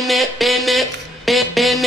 in it, in it, in it.